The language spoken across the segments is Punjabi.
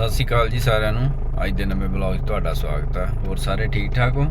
ਸਤਿ ਸ਼੍ਰੀ ਅਕਾਲ ਜੀ ਸਾਰਿਆਂ ਨੂੰ। ਅੱਜ ਦੇ ਨਵੇਂ ਬਲੌਗ 'ਚ ਤੁਹਾਡਾ ਸਵਾਗਤ ਹੈ ਹੋਰ ਸਾਰੇ ਠੀਕ ਠਾਕ ਹੋ?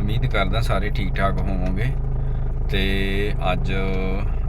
ਉਮੀਦ ਕਰਦਾ ਸਾਰੇ ਠੀਕ ਠਾਕ ਹੋਵੋਗੇ। ਤੇ ਅੱਜ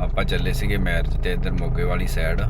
ਆਪਾਂ ਚੱਲੇ ਸੀਗੇ ਮੈਰਿਜ ਤੇ ਇੱਧਰ ਮੋਗੇ ਵਾਲੀ ਸਾਈਡ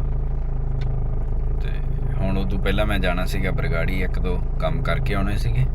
ਤੇ ਹੁਣ ਉਦੋਂ ਪਹਿਲਾਂ ਮੈਂ ਜਾਣਾ ਸੀਗਾ ਬਰਗਾੜੀ ਇੱਕ ਦੋ ਕੰਮ ਕਰਕੇ ਆਉਣੇ ਸੀਗੇ।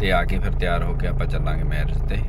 ਤੇ ਆ ਕੇ ਫਿਰ ਤਿਆਰ ਹੋ ਕੇ ਆਪਾਂ ਚੱਲਾਂਗੇ ਮੈਰਿਜ ਤੇ।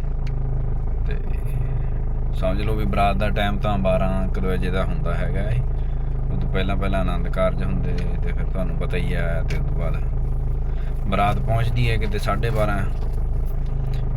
ਤੇ ਸਮਝ ਲਓ ਵੀ ਬਰਾਤ ਦਾ ਟਾਈਮ ਤਾਂ 12 ਕੁ ਵਜੇ ਦਾ ਹੁੰਦਾ ਹੈਗਾ ਏ। ਉਦੋਂ ਪਹਿਲਾਂ ਪਹਿਲਾਂ ਆਨੰਦ ਕਾਰਜ ਹੁੰਦੇ ਤੇ ਫਿਰ ਤੁਹਾਨੂੰ ਪਤਾ ਹੀ ਆ ਤੇ ਉਸ ਤੋਂ ਬਾਅਦ ਬਰਾਤ ਪਹੁੰਚਦੀ ਹੈ ਕਿਤੇ 12:30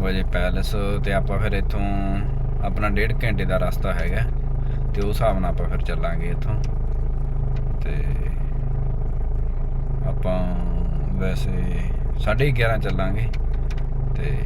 ਵਜੇ ਪੈਲਸ ਤੇ ਆਪਾਂ ਫਿਰ ਇੱਥੋਂ ਆਪਣਾ ਡੇਢ ਘੰਟੇ ਦਾ ਰਸਤਾ ਹੈਗਾ ਤੇ ਉਸ ਹਿਸਾਬ ਨਾਲ ਆਪਾਂ ਫਿਰ ਚੱਲਾਂਗੇ ਇੱਥੋਂ। ਤੇ ਆਪਾਂ ਵੈਸੇ 11:30 ਚੱਲਾਂਗੇ ਤੇ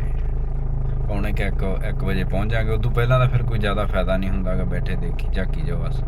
ਪੌਣੇ ਕਿ 1 1 ਵਜੇ ਪਹੁੰਚ ਜਾਾਂਗੇ। ਉਦੋਂ ਪਹਿਲਾਂ ਤਾਂ ਫਿਰ ਕੋਈ ਜ਼ਿਆਦਾ ਫਾਇਦਾ ਨਹੀਂ ਹੁੰਦਾਗਾ ਬੈਠੇ ਦੇਖੀ, ਝਾਕੀ ਜਾਓ ਬਸ।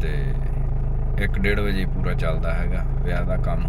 ਤੇ 1:30 ਵਜੇ ਪੂਰਾ ਚੱਲਦਾ ਹੈਗਾ ਵਿਆਹ ਦਾ ਕੰਮ।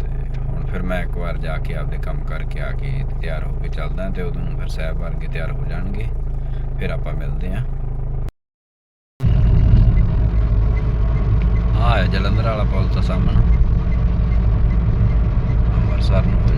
ਤੇ ਹੁਣ ਫਿਰ ਮੈਂ ਇੱਕ ਵਾਰ ਜਾ ਕੇ ਆਪਦੇ ਕੰਮ ਕਰਕੇ ਆ ਕੇ ਤਿਆਰ ਹੋ ਕੇ ਚੱਲਦਾ ਤੇ ਉਦੋਂ ਫਿਰ ਸਾਹਿਬ ਵਰਗੇ ਤਿਆਰ ਹੋ ਜਾਣਗੇ। ਫਿਰ ਆਪਾਂ ਮਿਲਦੇ ਆਂ ਆ ਹੈ ਜਲੰਧਰ ਵਾਲਾ ਪੁਲ ਤਾਂ ਸਾਹਮਣੇ। ਅੰਮ੍ਰਿਤਸਰ ਨੂੰ ਹੋ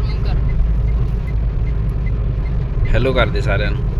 ਮੂੰਹ ਕਰ। ਹੈਲੋ ਕਰਦੇ ਸਾਰਿਆਂ ਨੂੰ।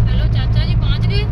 ਹੈਲੋ ਚਾਚਾ ਜੀ ਪਹੁੰਚ ਗਏ?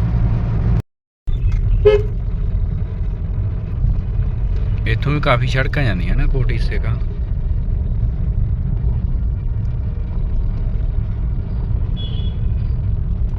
ਇੱਥੋਂ ਵੀ ਕਾਫੀ ਸੜਕਾਂ ਜਾਂਦੀਆਂ ਨਾ ਕੋਟੀ ਸੇ ਕਾ।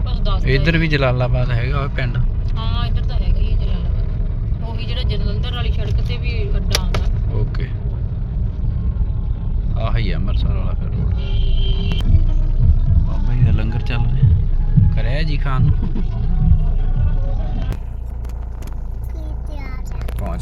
ਬਸ ਦੱਸ ਦਿਓ। ਇੱਧਰ ਵੀ ਜਲਾਲਾਬਾਦ ਹੈਗਾ ਉਹ ਪਿੰਡ। ਹਾਂ ਇੱਧਰ ਤਾਂ ਹੈਗਾ ਹੀ ਹੈ ਜਲਾਲਾਬਾਦ। ਉਹੀ ਜਿਹੜਾ ਜਲੰਧਰ ਵਾਲੀ ਸੜਕ ਤੇ ਵੀ ਅੱਡਾ ਆਉਂਦਾ। ਓਕੇ।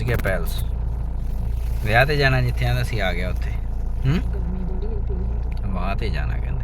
ਗਿਆ ਪੈਲਸ। ਵਿਆਹ ਤੇ ਜਾਣਾ ਜਿੱਥੇ ਆਂਦਾ ਸੀ ਆ ਗਿਆ ਉੱਥੇ। ਹੂੰ? ਗਰਮੀ ਵਾਹ ਤੇ ਜਾਣਾ ਕਹਿੰਦਾ।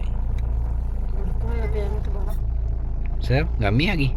ਸਰ ਗਮੀ ਆ ਗਈ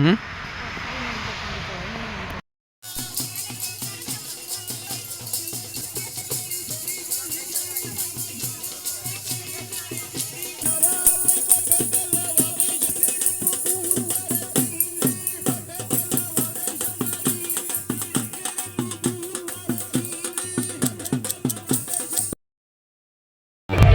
ਹੂੰ?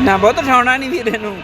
ਨਾ ਬਹੁਤ ਠਾਉਣਾ ਨਹੀਂ ਵੀਰੇ ਨੂੰ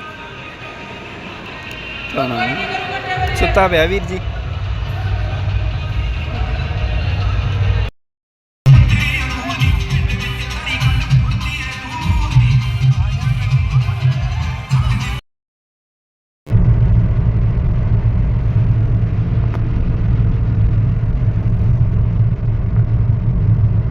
ਨੀ। ਸੁੱਤਾ ਪਿਆ ਵੀਰ ਜੀ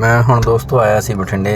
ਮੈਂ ਹੁਣ ਦੋਸਤੋ ਆਇਆ ਸੀ ਬਠਿੰਡੇ।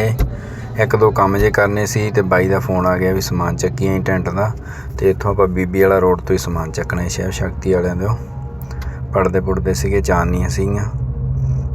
ਇੱਕ ਦੋ ਕੰਮ ਜੇ ਕਰਨੇ ਸੀ ਤੇ ਬਾਈ ਦਾ ਫੋਨ ਆ ਗਿਆ ਵੀ ਸਮਾਨ ਚੱਕੀਆਂ ਹੀ ਟੈਂਟ ਦਾ। ਤੇ ਇੱਥੋਂ ਆਪਾਂ ਬੀਬੀ ਵਾਲਾ ਰੋਡ ਤੋਂ ਹੀ ਸਮਾਨ ਚੱਕਣਾ ਸੀ ਸ਼ਿਵ ਸ਼ਕਤੀ ਵਾਲਿਆਂ ਦੇ ਪੜਦੇ ਪੁੜਦੇ ਸੀਗੇ ਚਾਨਣੀਆਂ ਸੀਗੀਆਂ।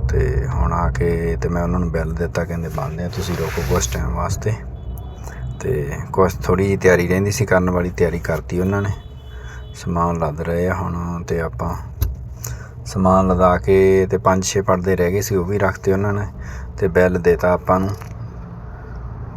ਤੇ ਹੁਣ ਆ ਕੇ ਤੇ ਮੈਂ ਉਹਨਾਂ ਨੂੰ ਬਿੱਲ ਦਿੱਤਾ, ਕਹਿੰਦੇ ਬੰਦੇ ਆ, ਤੁਸੀਂ ਰੋਕੋ ਕੁਛ ਟਾਈਮ ਵਾਸਤੇ। ਤੇ ਕੁਛ ਥੋੜੀ ਜਿਹੀ ਤਿਆਰੀ ਰਹਿੰਦੀ ਸੀ, ਕਰਨ ਵਾਲੀ ਤਿਆਰੀ ਕਰਤੀ ਉਹਨਾਂ ਨੇ। ਸਮਾਨ ਲੱਦ ਰਹੇ ਆ ਹੁਣ ਤੇ ਆਪਾਂ ਸਮਾਨ ਲਦਾ ਕੇ ਤੇ ਪੰਜ ਛੇ ਪਰਦੇ ਰਹਿ ਗਏ ਸੀ, ਉਹ ਵੀ ਰੱਖਤੇ ਉਹਨਾਂ ਨੇ ਤੇ ਬਿੱਲ ਦੇਤਾ ਆਪਾਂ ਨੂੰ।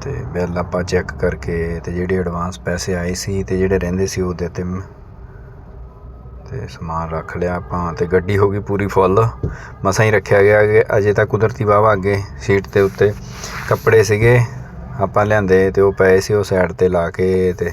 ਤੇ ਬਿੱਲ ਆਪਾਂ ਚੈੱਕ ਕਰਕੇ ਤੇ ਜਿਹੜੇ ਐਡਵਾਂਸ ਪੈਸੇ ਆਏ ਸੀ ਤੇ ਜਿਹੜੇ ਰਹਿੰਦੇ ਸੀ ਉਹ ਦਿੱਤੇ ਤੇ ਸਮਾਨ ਰੱਖ ਲਿਆ ਆਪਾਂ ਤੇ ਗੱਡੀ ਹੋ ਗਈ ਪੂਰੀ ਫੁੱਲ ਮਸਾਂ ਹੀ ਰੱਖਿਆ ਗਿਆ ਕਿ ਅਜੇ ਤਾਂ ਕੁਦਰਤੀ ਵਾਹਵਾ ਅੱਗੇ ਸੀਟ ਦੇ ਉੱਤੇ ਕੱਪੜੇ ਸੀਗੇ, ਆਪਾਂ ਲਿਆਂਦੇ ਤੇ ਉਹ ਪਏ ਸੀ ਉਹ ਸਾਈਡ ਤੇ ਲਾ ਕੇ ਤੇ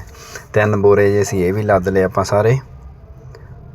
ਤਿੰਨ ਬੋਰੇ ਜੇ ਸੀ, ਇਹ ਵੀ ਲੱਦ ਲਏ ਆਪਾਂ ਸਾਰੇ।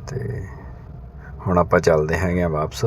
ਤੇ ਹੁਣ ਆਪਾਂ ਚੱਲਦੇ ਹੈਗੇ ਆ ਵਾਪਸ।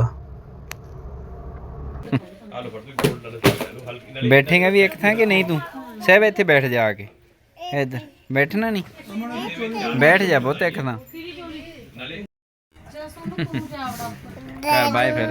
ਬੈਠੇਗਾ ਵੀ ਇੱਕ ਥਾਂ ਕਿ ਨਹੀਂ ਤੂੰ? ਸਹਿਬ ਇੱਥੇ ਬੈਠ ਜਾ ਕੇ। ਇੱਧਰ। ਬੈਠਣਾ ਨਹੀਂ? ਬੈਠ ਜਾ ਬਹੁਤ ਇੱਕ ਥਾਂ। ਕਰ ਬਾਏ ਫਿਰ।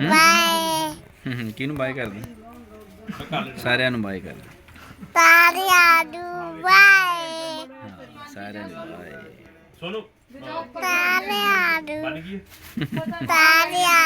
ਬਾਏ ਕਿਹਨੂੰ ਬਾਏ ਕਰਦੀ? ਸਾਰਿਆਂ ਨੂੰ ਬਾਏ ਕਰ ਦੁਬਾਏ ਸਾਰਿਆਂ ਦੇ ਬਾਏ।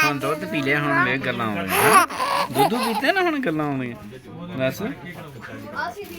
ਹੁਣ ਦੁੱਧ ਪੀ ਲਿਆ ਹੁਣ ਵੇ ਗੱਲਾਂ ਆਉਂਦੀਆਂ ਦੁੱਧ ਪੀਤੇ ਨਾ ਹੁਣ ਗੱਲਾਂ ਆਉਂਦੀਆਂ ਦੱਸ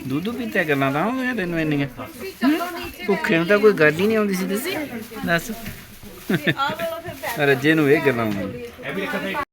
ਦੁੱਧ ਪੀਤੇ ਗੱਲਾਂ ਤਾਂ ਆਉਂਦੀਆਂ ਤੈਨੂੰ ਇੰਨੀਆਂ। ਹਮ? ਭੁੱਖੇ ਨੂੰ ਤਾਂ ਕੋਈ ਗੱਲ ਹੀ ਨਹੀਂ ਆਉਂਦੀ ਸੀ ਦੱਸੀ। ਦੱਸ। ਰੱਜੇ ਨੂੰ ਇਹ ਗੱਲਾਂ ਆਉਂਦੀਆਂ।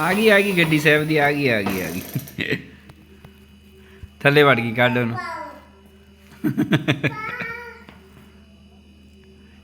ਆ ਗਈ ਆ ਗਈ, ਗੱਡੀ ਸਾਹਿਬ ਦੀ ਆ ਗਈ ਆ ਗਈ ਆ ਗਈ। ਥੱਲੇ ਵੜ ਗਈ, ਕੱਢ ਉਹਨੂੰ।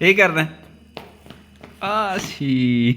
ਇਹ ਕਰਦਾ। ਆ ਸੀ।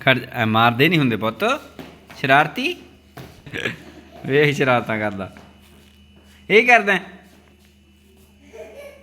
ਖੜ ਮਾਰਦੇ ਨਹੀਂ ਹੁੰਦੇ ਪੁੱਤ। ਸ਼ਰਾਰਤੀ। ਵੇਖ, ਸ਼ਰਾਰਤਾਂ ਕਰਦਾ। ਇਹ ਕਰਦਾ।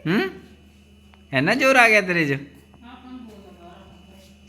ਹੂੰ? ਇੰਨਾ ਜ਼ੋਰ ਆ ਗਿਆ ਤੇਰੇ 'ਚ?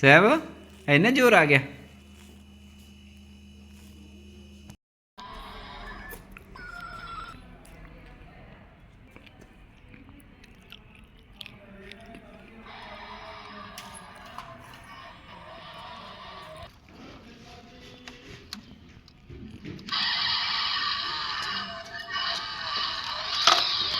ਸਾਹਿਬ, ਇੰਨਾ ਜ਼ੋਰ ਆ ਗਿਆ।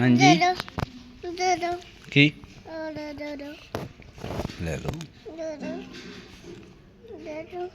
हाँ जी दे दो की दे दो दे दो ले लो दे दो दे दो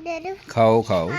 दे दो खाओ खाओ